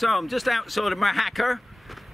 So I'm just outside of Mojacar.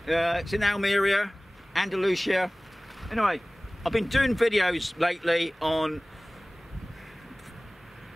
Uh, it's in Almeria, Andalusia. Anyway, I've been doing videos lately on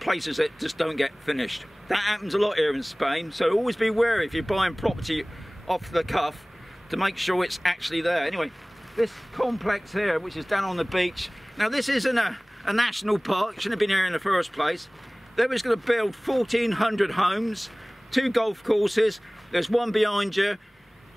places that just don't get finished. That happens a lot here in Spain, so always be wary if you're buying property off the cuff to make sure it's actually there. Anyway, this complex here, which is down on the beach, now this isn't a, a national park, shouldn't have been here in the first place. They was going to build 1,400 homes, two golf courses, there's one behind you.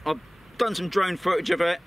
I've done some drone footage of it.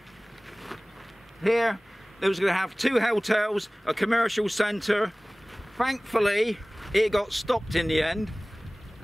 Here, they was going to have two hotels, a commercial centre. Thankfully, it got stopped in the end,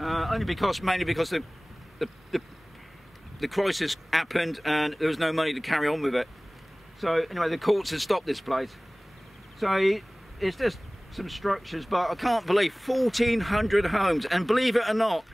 uh, only because, mainly because the, the, the, the crisis happened and there was no money to carry on with it. So anyway, the courts had stopped this place. So it's just some structures, but I can't believe 1,400 homes. And believe it or not,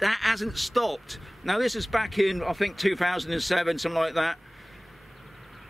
that hasn't stopped. Now this is back in, I think 2007, something like that.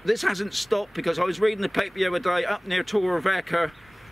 This hasn't stopped because I was reading the paper the other day up near Torrevieja.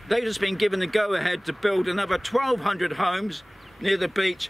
They've just been given the go-ahead to build another 1,200 homes near the beach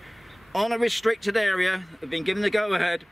on a restricted area. They've been given the go-ahead.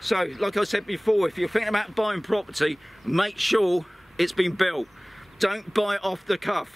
So, like I said before, if you're thinking about buying property, make sure it's been built. Don't buy off the cuff.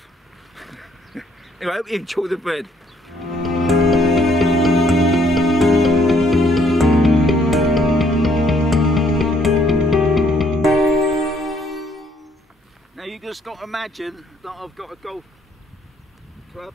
anyway, I hope you enjoy the vid. Imagine that I've got a golf club.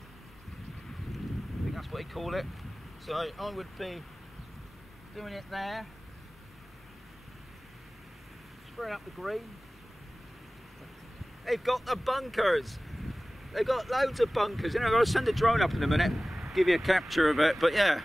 I think that's what they call it. So I would be doing it there. Spraying up the green. They've got the bunkers. They've got loads of bunkers. You know, to send a drone up in a minute, give you a capture of it. But yeah.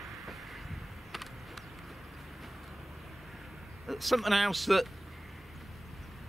Something else that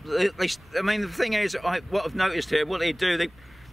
I mean, the thing is, I, what I've noticed here, what they do, they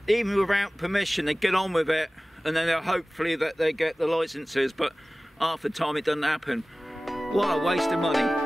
even without permission, they get on with it, and then hopefully that they get the licenses. But half the time, it doesn't happen. What a waste of money.